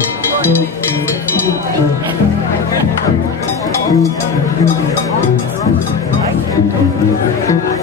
Thank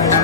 you.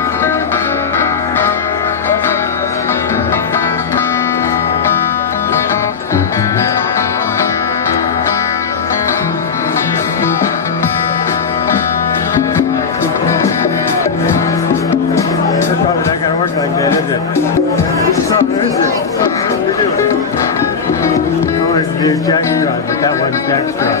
But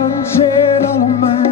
shared all of mine.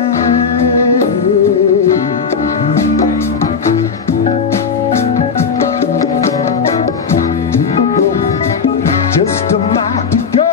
Just a mile to go.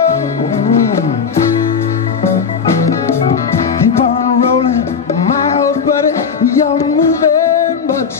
Keep on rolling, my old buddy, you're moving much.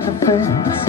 The fence.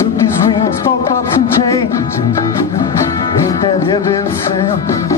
Took his rings for bucks and change. Ain't that heaven sent?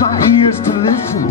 my ears to listen,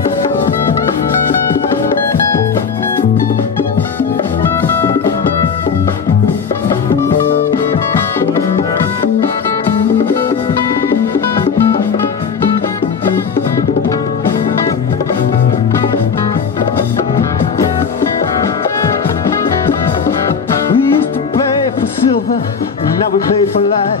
we play for life.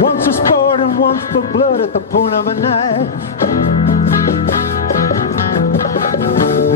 Once for sport and once for blood at the point of a knife.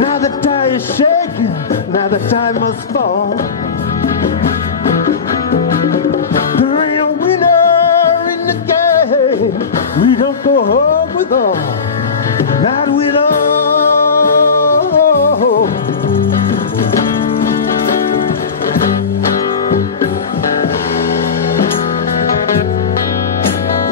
Now the tie is shaking, now the time must fall.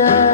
again.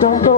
don't go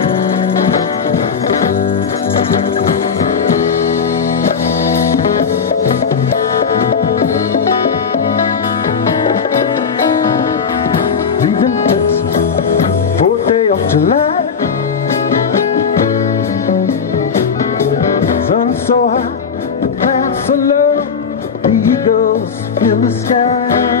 sky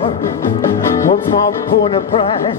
one small point of pride.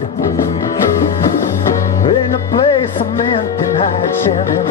In a place a man can hide, Shannon,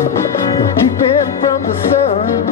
keep from the sun.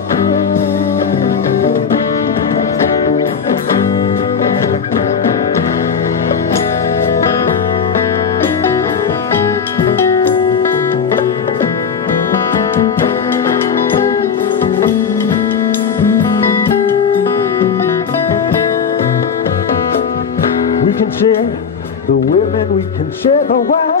the women we can share the wine.